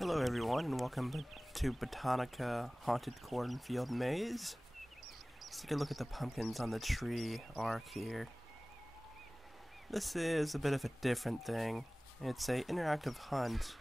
Hello everyone and welcome to Botanica Haunted Cornfield Maze. Let's take a look at the pumpkins on the tree arc here. This is a bit of a different thing. It's a interactive hunt.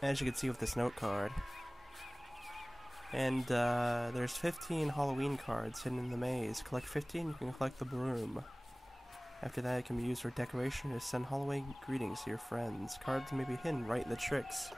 As you can see with this note card. And uh, there's 15 Halloween cards hidden in the maze. Collect 15, you can collect the broom. After that, it can be used for decoration to send Halloween greetings to your friends. Cards may be hidden right in the tricks,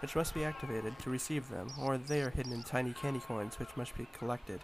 which must be activated to receive them, or they are hidden in tiny candy coins, which must be collected.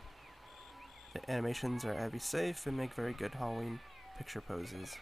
The animations are heavy safe and make very good Halloween picture poses.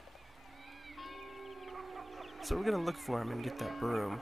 So we're gonna look for him and get that broom.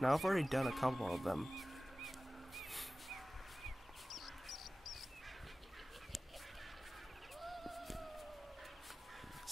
Now I've already done a couple of them.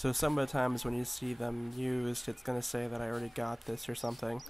So some of the times when you see them used, it's going to say that I already got this or something.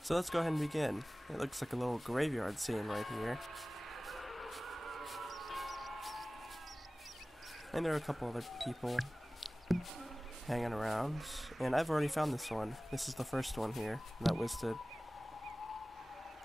So let's go ahead and begin. It looks like a little graveyard scene right here. And there are a couple other people hanging around. And I've already found this one. This is the first one here that was to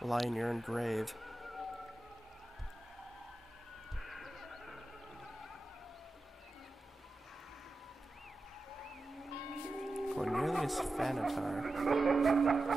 lie in your own grave. Cornelius Fanatar.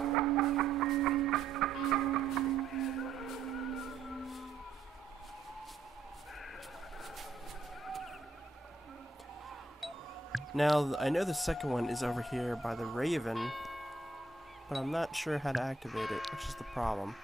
Now, I know the second one is over here by the Raven, but I'm not sure how to activate it, which is the problem.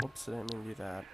Whoops, I didn't mean to do that.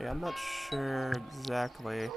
Yeah, I'm not sure exactly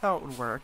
how it would work.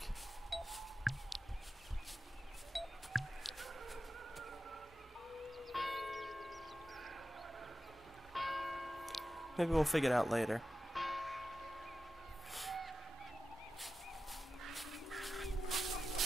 Maybe we'll figure it out later.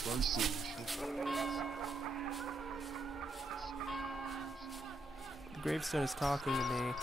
The gravestone is talking to me.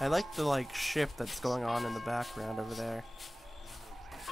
I like the like ship that's going on in the background over there.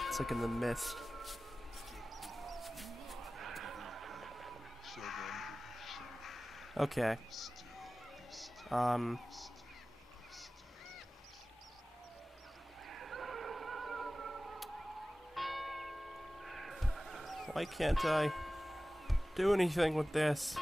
It's like in the mist. Okay. Um Why can't I do anything with this?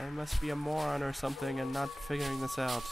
I must be a moron or something and not figuring this out.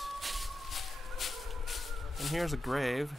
And here's a grave.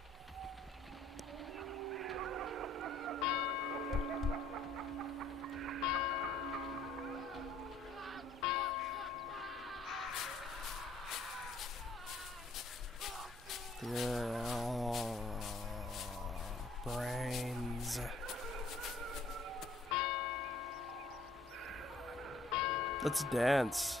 Let's dance.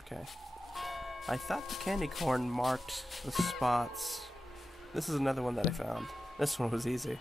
Okay. I thought the candy corn marked the spots. This is another one that I found. This one was easy.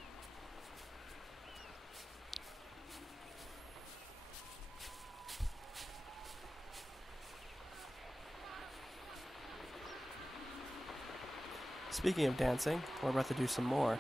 Speaking of dancing, we're about to do some more.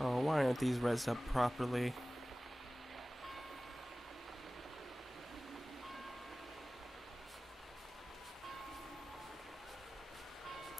Oh, why aren't these rezzed up properly?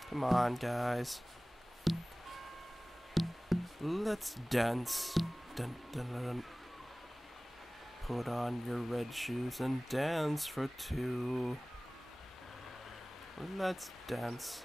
Come on, guys. Let's dance. Dun, dun, dun. Put on your red shoes and dance for two. Let's dance.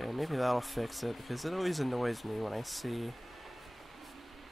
Okay, maybe that'll fix it, because it always annoys me when I see...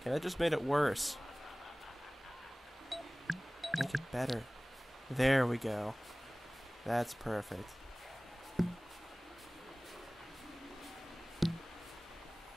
Okay, that just made it worse. Make it better. There we go. That's perfect.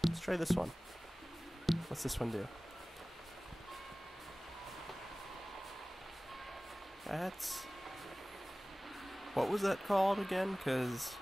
Let's try this one. What's this one do? That's... What was that called again? Because...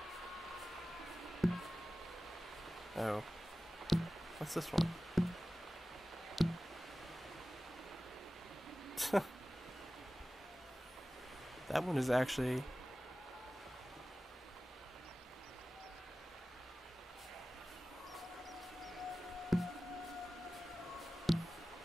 Oh. What's this one? that one is actually...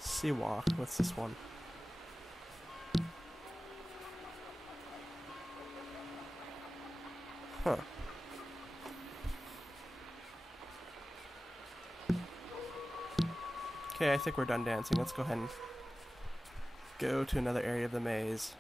Seawalk. What's this one? Huh. Okay, I think we're done dancing. Let's go ahead and go to another area of the maze.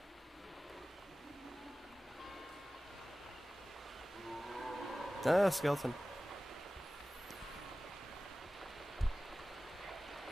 Ah, skeleton.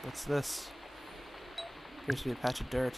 What's this? Appears to be a patch of dirt.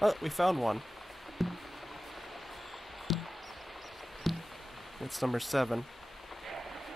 Oh, we found one. It's number 7.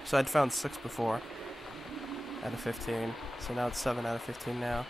So I'd found 6 before. Out of 15. So now it's 7 out of 15 now.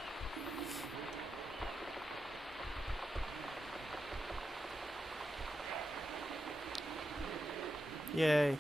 Yay.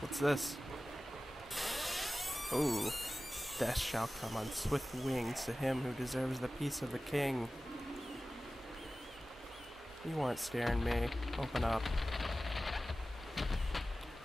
What's this? Ooh. Death shall come on swift wings to him who deserves the peace of the king. You weren't scaring me. Open up.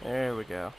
There we go.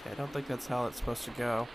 Okay, I don't think that's how it's supposed to go.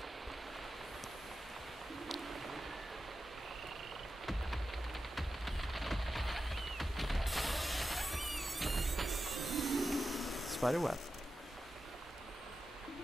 Spider web.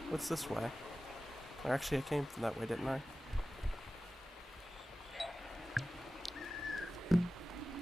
What's this way? Or actually, I came from that way, didn't I?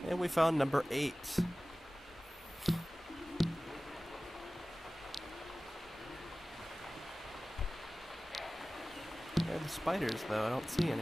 And we found number eight. Where are the spiders, though? I don't see any.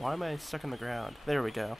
Why am I stuck in the ground? There we go.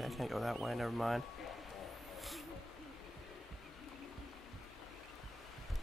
Yeah, I can't go that way, never mind.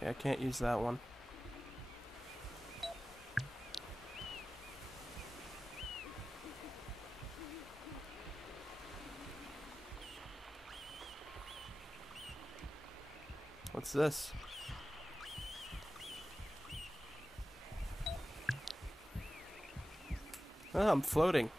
Yeah, I can't use that one. What's this? Oh, I'm floating.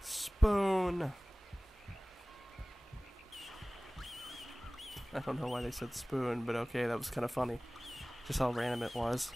Spoon. I don't know why they said spoon, but okay, that was kind of funny. Just how random it was.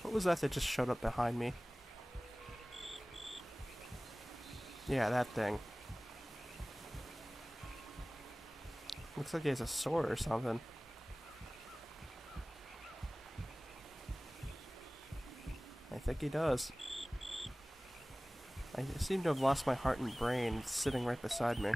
What was that that just showed up behind me? Yeah, that thing. Looks like he has a sword or something. I think he does. I seem to have lost my heart and brain it's sitting right beside me.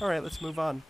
Alright, let's move on.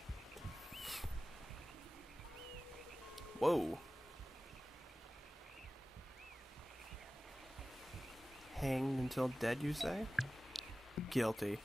Whoa. Hanged until dead, you say? Guilty.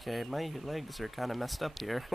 Okay, my legs are kind of messed up here.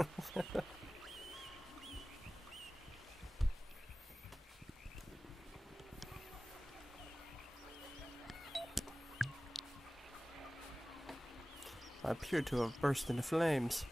I appear to have burst into flames.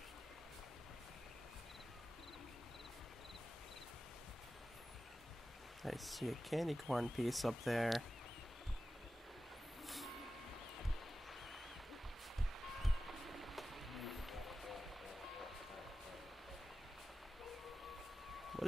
I see a candy corn piece up there.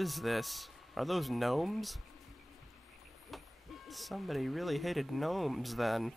Is this? Are those gnomes? Somebody really hated gnomes then.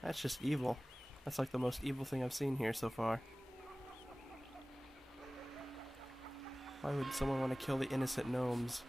That's just evil. That's like the most evil thing I've seen here so far. Why would someone want to kill the innocent gnomes?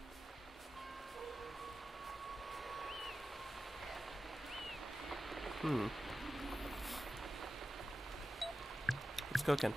Hmm. It's cooking.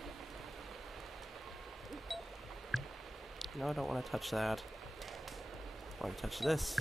No, I don't want to touch that. I want to touch this.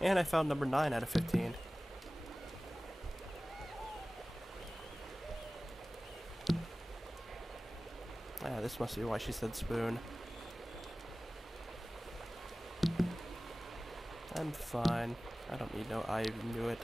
And I found number 9 out of 15. Ah, this must be why she said spoon. I'm fine. I don't need no I knew it.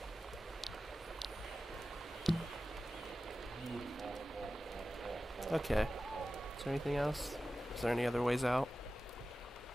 Okay. Is there anything else? Is there any other ways out?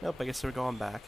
Nope, I guess we're going back.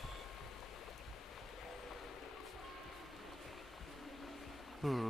Hmm.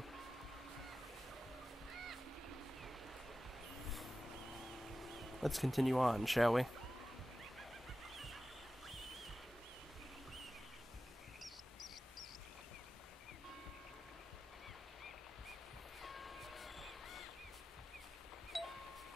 Let's continue on, shall we?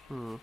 Hmm.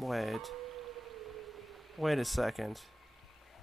Wait. Wait a second.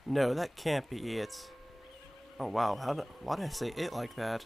No, that can't be it. Oh wow, how why did I say it like that?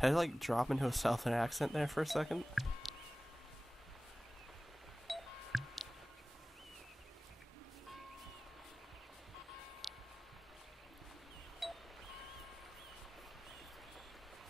Did I like drop into a southern accent there for a second?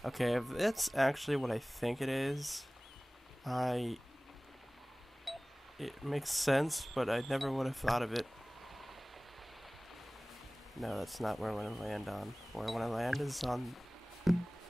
Okay, if that's actually what I think it is, I... It makes sense, but I never would have thought of it. No, that's not where I want to land on. Where I want to land is on...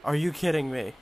Are you kidding me?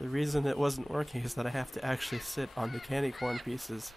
The reason it wasn't working is that I have to actually sit on the candy corn pieces.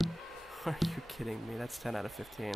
Are you kidding me? That's 10 out of 15.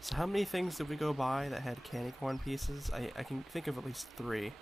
So how many things did we go by that had candy corn pieces? I, I can think of at least three.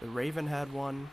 The Raven had one.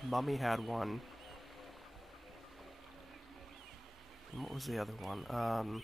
The Mummy had one. And what was the other one? Um,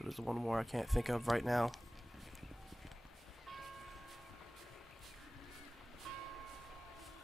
there was one more I can't think of right now.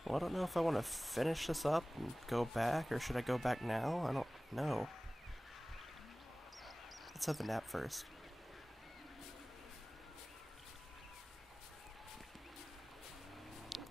Well, I don't know if I want to finish this up and go back, or should I go back now? I don't know. Let's have a nap first.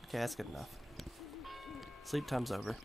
Okay, that's good enough. Sleep time's over.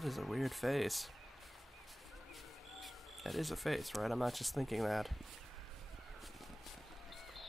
That is a weird face. That is a face, right? I'm not just thinking that.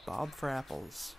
Bob Frapples.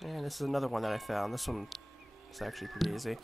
And this is another one that I found. This one is actually pretty easy.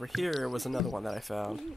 Over here was another one that I found.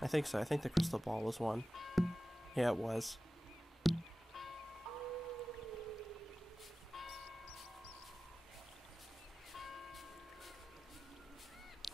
I think so. I think the crystal ball was one. Yeah, it was.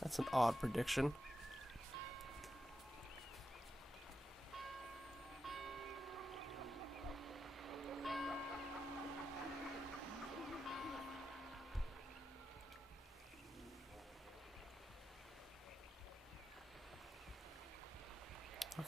That's an odd prediction.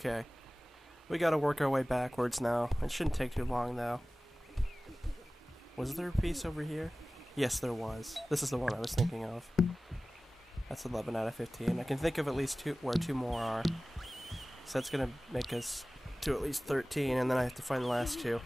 Okay. We gotta work our way backwards now. It shouldn't take too long, though. Was there a piece over here? Yes, there was. This is the one I was thinking of. That's 11 out of 15. I can think of at least two where two more are. So that's gonna make us to at least 13, and then I have to find the last two.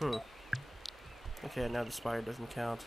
Hmm. Okay, now the spider doesn't count.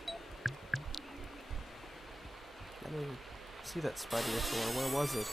didn't even see that spider before. Where was it?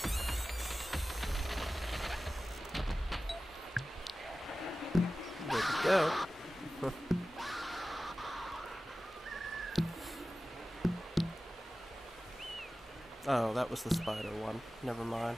There we go. oh, that was the spider one. Never mind.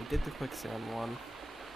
We did the quicksand one.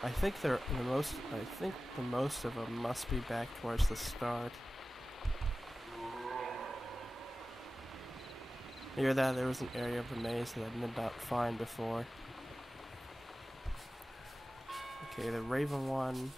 I think they're the most. I think the most of them must be back towards the start. Near that, there was an area of the maze that I did not find before. Okay, the Raven one.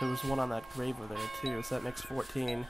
There was one on that grave over there too, so that makes 14.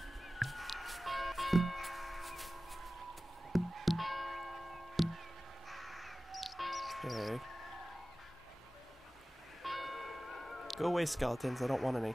Away, skeletons. I don't want any.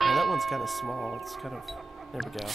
Yeah, that one's kind of small. It's kind of... There we go.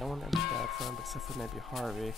No one ever died from except for maybe Harvey.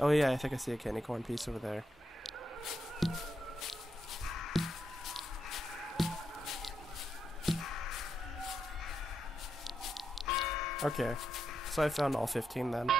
Oh yeah, I think I see a candy corn piece over there. Okay, so I found all 15 then.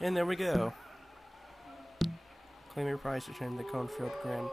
And there we go. Claim your prize to turn the Cornfield Grand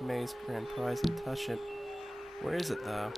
Maze Grand Prize and touch it. Where is it though?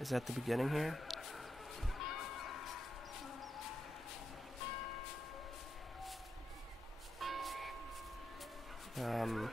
Is that the beginning here? Um,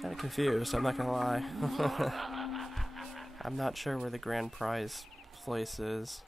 kind of confused, I'm not gonna lie. I'm not sure where the grand prize place is.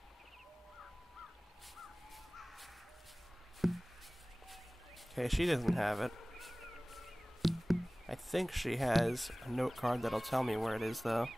Okay, she doesn't have it. I think she has a note card that'll tell me where it is, though.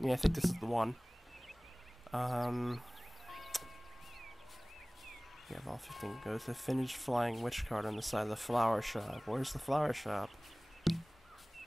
Yeah, I think this is the one. Um, have all 15 goes the finished flying witch card on the side of the flower shop. Where's the flower shop?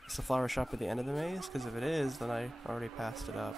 Is the flower shop at the end of the maze? Because if it is, then I already passed it up.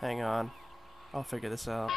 Hang on. I'll figure this out.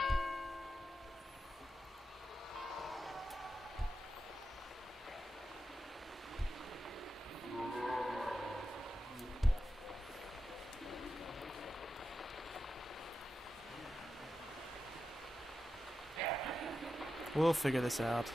We'll figure this out.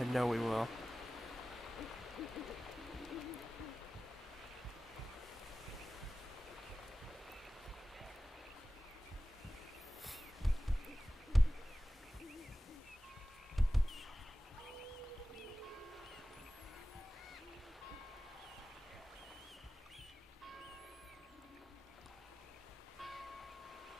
I know we will.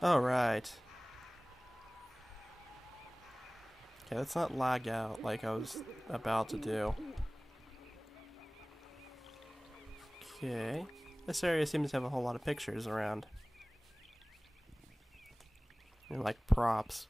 All right. Okay, let's not lag out like I was about to do. Okay. This area seems to have a whole lot of pictures around. And like props.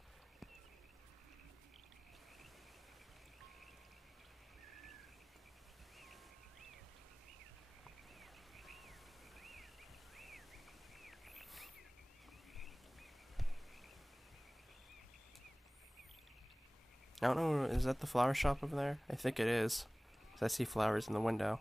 I don't know, is that the flower shop over there? I think it is. Cause I see flowers in the window.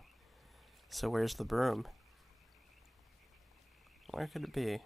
So where's the broom? Where could it be?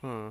Hmm.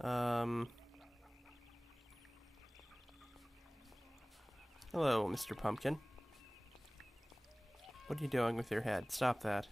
Um. Hello, Mr. Pumpkin. What are you doing with your head? Stop that.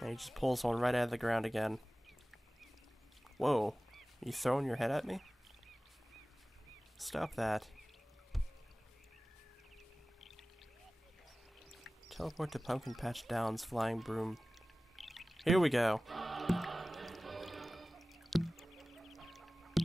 And he just pulls one right out of the ground again. Whoa. You throwing your head at me? Stop that. Teleport to Pumpkin Patch Downs flying broom. Here we go.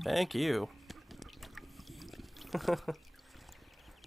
Thank you.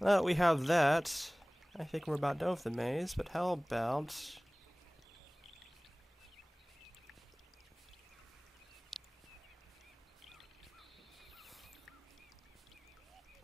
well, we have that. I think we're about done with the maze, but how about...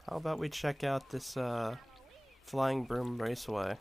How about we check out this, uh, Flying Broom Raceway?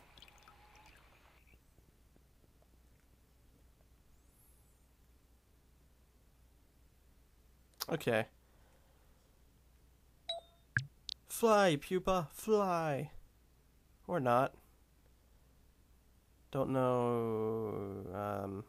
Okay. Fly, pupa, fly. Or not. Don't know. Um,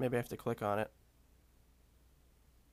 maybe I have to click on it.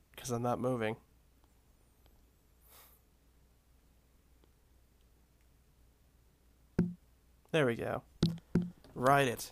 Because I'm not moving. There we go. Ride it.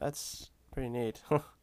That's pretty neat.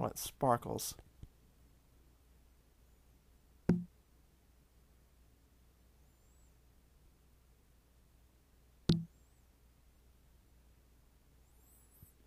Oh, it sparkles.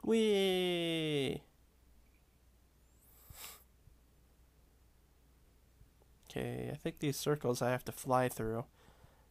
Whee! Okay, I think these circles I have to fly through.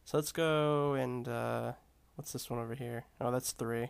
So let's go and, uh, what's this one over here? Oh, that's three.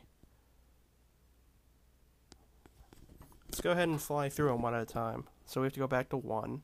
Let's go ahead and fly through them one at a time. So we have to go back to one,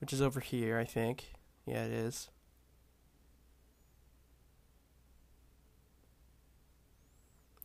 which is over here, I think. Yeah, it is.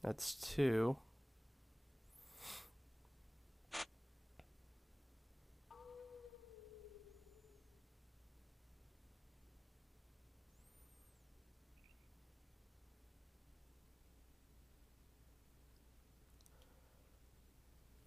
That's two.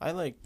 I like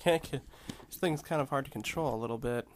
can't get this thing's kind of hard to control a little bit.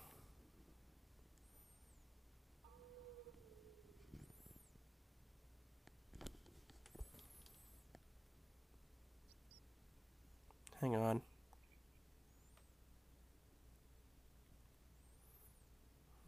Hang on.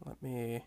Let me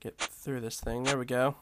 get through this thing. There we go.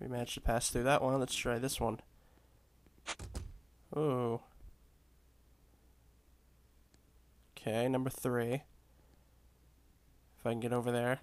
We managed to pass through that one. Let's try this one. Ooh. Okay, number three. If I can get over there.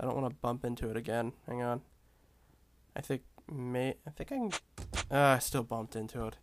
I don't want to bump into it again. Hang on. I think may I think I can. Ah, I still bumped into it.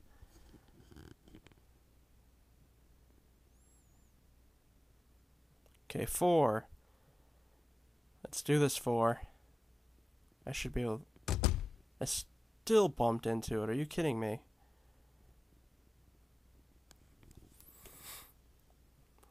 Okay, four. Let's do this four. I should be able... I still bumped into it. Are you kidding me?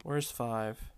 Where's five?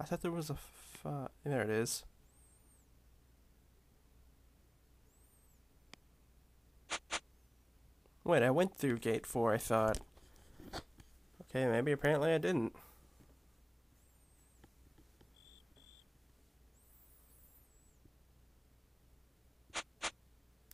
I thought there was a five. There it is. Wait, I went through gate four, I thought. Okay, maybe apparently I didn't.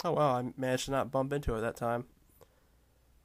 Oh well, I managed to not bump into it that time.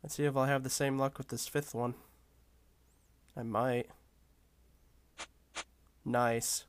Let's see if I'll have the same luck with this fifth one. I might. Nice.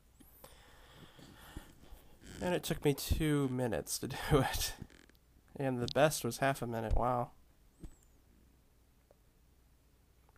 And it took me two minutes to do it. And the best was half a minute, wow.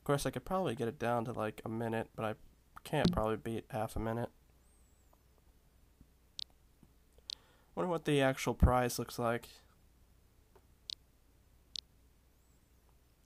Of course, I could probably get it down to like a minute, but I can't probably beat half a minute. Wonder what the actual prize looks like.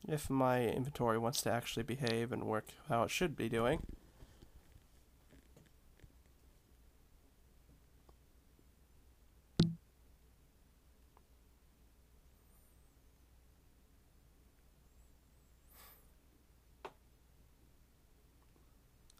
If my inventory wants to actually behave and work how it should be doing.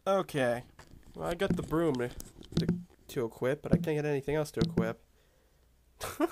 Okay. Well, I got the broom to, to, equip, but I can't get anything else to equip. Are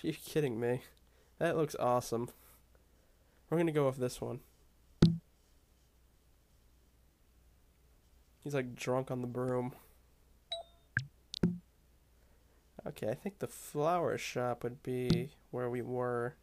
you kidding me? That looks awesome. We're gonna go with this one. He's like drunk on the broom. Okay, I think the flower shop would be where we were.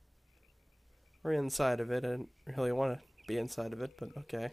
We're inside of it. I didn't really want to be inside of it, but okay.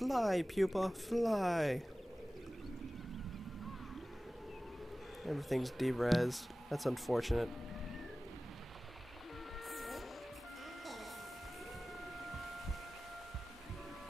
Fly, pupa, fly! Everything's derez. That's unfortunate.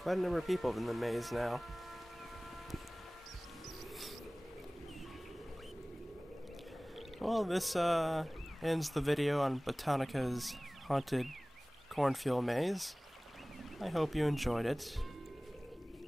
Quite a number of people in the maze now. Well, this uh, ends the video on Botanica's haunted cornfield maze. I hope you enjoyed it,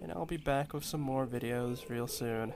and I'll be back with some more videos real soon.